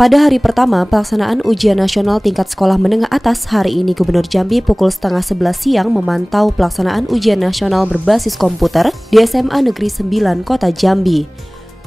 Pada hari pertama pelaksanaan ujian nasional tingkat sekolah menengah atas hari ini Gubernur Jambi pukul setengah sebelas siang memantau pelaksanaan ujian nasional berbasis komputer di SMA Negeri 9 Kota Jambi.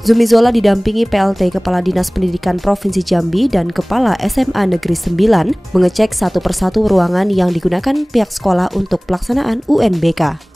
Zumi Zola didampingi PLT Kepala Dinas Pendidikan Provinsi Jambi dan Kepala SMA Negeri 9 mengecek satu persatu ruangan yang digunakan pihak sekolah untuk pelaksanaan UNBK.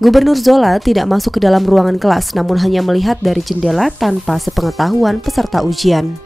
Gubernur Zola tidak masuk ke dalam ruangan kelas namun hanya melihat dari jendela tanpa sepengetahuan peserta ujian.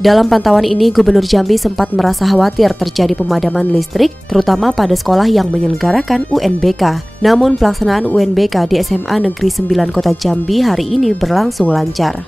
Dalam pantauan ini, Gubernur Jambi sempat merasa khawatir terjadi pemadaman listrik, terutama pada sekolah yang menyelenggarakan UNBK. Namun pelaksanaan UNBK di SMA Negeri 9 Kota Jambi hari ini berlangsung lancar.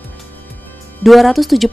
278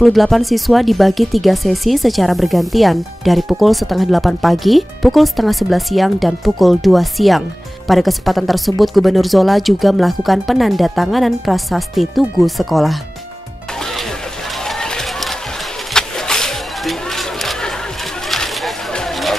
siswa dibagi tiga sesi secara bergantian dari pukul setengah 8 pagi, pukul setengah 11 siang, dan pukul 2 siang. Pada kesempatan tersebut, Gubernur Zola juga melakukan penandatanganan prasasti tugu sekolah.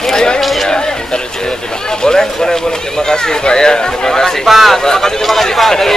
Ayo, ayo, ya. Boleh, boleh, boleh. Terima kasih Pak ya. Terima kasih Pak. Terima kasih, terima kasih Pak dari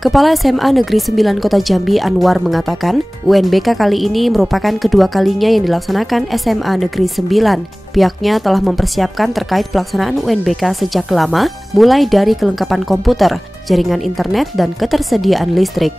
Kepala SMA Negeri 9 Kota Jambi Anwar mengatakan, UNBK kali ini merupakan kedua kalinya yang dilaksanakan SMA Negeri 9. Pihaknya telah mempersiapkan terkait pelaksanaan UNBK sejak lama, mulai dari kelengkapan komputer, jaringan internet, dan ketersediaan listrik.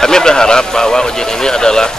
Kami berharap bahwa ujian ini adalah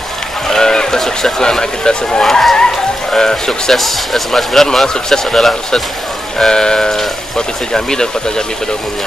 kesuksesan anak kita semua. Uh, sukses SMA 9 malah sukses adalah sukses uh, Provinsi Jambi dan Kota Jambi pada umumnya.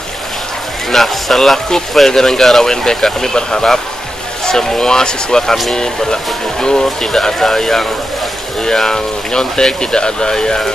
Nah selaku penyelenggara UNBK kami berharap semua siswa kami berlaku jujur tidak ada yang yang nyontek tidak ada yang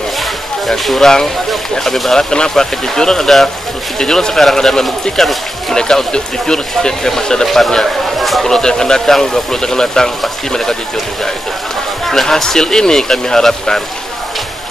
yang curang ya kami berharap kenapa kejujuran ada kejujuran sekarang ada membuktikan mereka untuk jujur ke masa depannya 10 tahun akan datang, 20 tahun akan datang, pasti mereka jujur juga itu. Nah hasil ini kami harapkan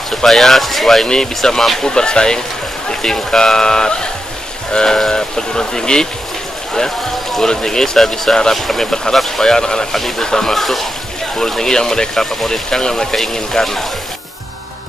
supaya siswa ini bisa mampu bersaing di tingkat eh, perguruan tinggi, ya perguruan tinggi. Saya bisa harap kami berharap supaya anak-anak kami bisa masuk perguruan tinggi yang mereka favoritkan, yang mereka inginkan.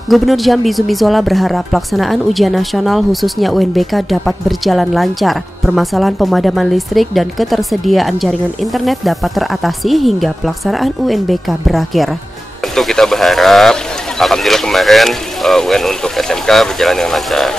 Gubernur Jambi Zumi Zola berharap pelaksanaan ujian nasional khususnya UNBK dapat berjalan lancar. Permasalahan pemadaman listrik dan ketersediaan jaringan internet dapat teratasi hingga pelaksanaan UNBK berakhir. Tentu kita berharap, Alhamdulillah kemarin uh, UN untuk SMK berjalan dengan lancar.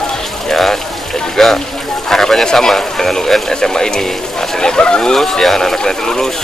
Ya, dan juga harapannya sama dengan UN SMA ini hasilnya bagus, ya anak-anak nanti lulus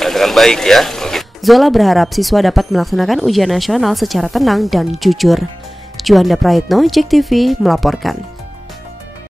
uh, dengan baik ya. Zola berharap siswa dapat melaksanakan ujian nasional secara tenang dan jujur. Juanda Praetno, JEK TV, melaporkan.